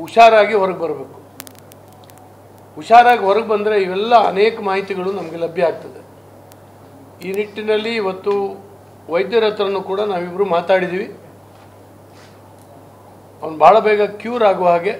ಹುಷಾರಾಗಿ ಹೊರಗೆ ಬರಬೇಕು. ಹುಷಾರಾಗಿ ಹೊರಗೆ ಬಂದರೆ ಇವೆಲ್ಲ ಅನೇಕ ಮಾಹಿತಿಗಳು ನಮಗೆ ಲಭ್ಯ ಆಗ್ತದೆ. ಈ ನಿಟ್ಟಿನಲ್ಲಿ ಇವತ್ತು ವೈದ್ಯರ ಹತ್ರನೂ ಕೂಡ ನಾವಿಬ್ಬರು ಮಾತಾಡಿದ್ದೀವಿ ಅವನು ಭಾಳ ಬೇಗ ಕ್ಯೂರ್ ಆಗುವ ಹಾಗೆ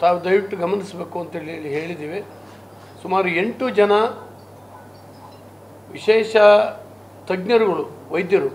ತಾವು ದಯವಿಟ್ಟು ಗಮನಿಸಬೇಕು ಅಂತೇಳಿ ಹೇಳಿ ಹೇಳಿದ್ದೀವಿ ಸುಮಾರು ಎಂಟು ಜನ ವಿಶೇಷ ತಜ್ಞರುಗಳು, ವೈದ್ಯರು,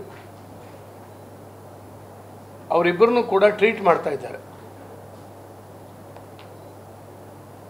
ಅವರಿಬ್ಬರನ್ನು ಕೂಡ ಟ್ರೀಟ್ ಮಾಡ್ತಾ ಇದ್ದಾರೆ.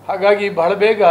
ಹಾಗಾಗಿ ಬಹಳ ಬೇಗ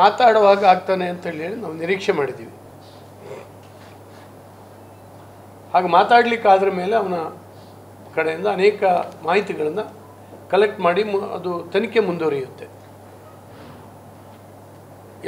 ಮಾತಾಡುವಾಗ ಆಗ್ತಾನೆ ಅಂತೇಳಿ ಹೇಳಿ ನಾವು ನಿರೀಕ್ಷೆ ಮಾಡಿದ್ದೀವಿ. ಹಾಗೆ ಮಾತಾಡಲಿಕ್ಕಾದ್ರ ಮೇಲೆ ಅವನ ಕಡೆಯಿಂದ ಅನೇಕ ಮಾಹಿತಿಗಳನ್ನು ಕಲೆಕ್ಟ್ ಮಾಡಿ ಅದು ತನಿಖೆ ಮುಂದುವರಿಯುತ್ತೆ.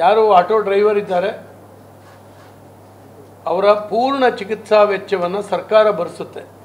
ಯಾರು ಆಟೋ ಡ್ರೈವರ್ ಇದ್ದಾರೆ. ಅವರ ಪೂರ್ಣ ಚಿಕಿತ್ಸಾ ವೆಚ್ಚವನ್ನು ಸರ್ಕಾರ ಭರಿಸುತ್ತೆ.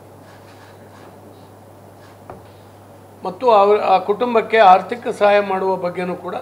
ಮತ್ತು ಅವರ, ಆ ಕುಟುಂಬಕ್ಕೆ ಆರ್ಥಿಕ ಸಹಾಯ ಮಾಡುವ ಬಗ್ಗೆನೂ ಕೂಡ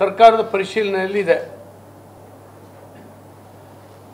ಸರ್ಕಾರದ ಪರಿಶೀಲನೆಯಲ್ಲಿ ಇದೆ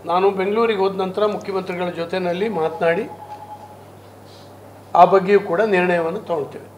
ನಾನು ಬೆಂಗಳೂರಿಗೆ ಹೋದ ನಂತರ ಮುಖ್ಯಮಂತ್ರಿಗಳ ಜೊತೆಯಲ್ಲಿ ಮಾತನಾಡಿ ಆ ಬಗ್ಗೆಯೂ ಕೂಡ ನಿರ್ಣಯವನ್ನು ತಗೊಳ್ತೇವೆ.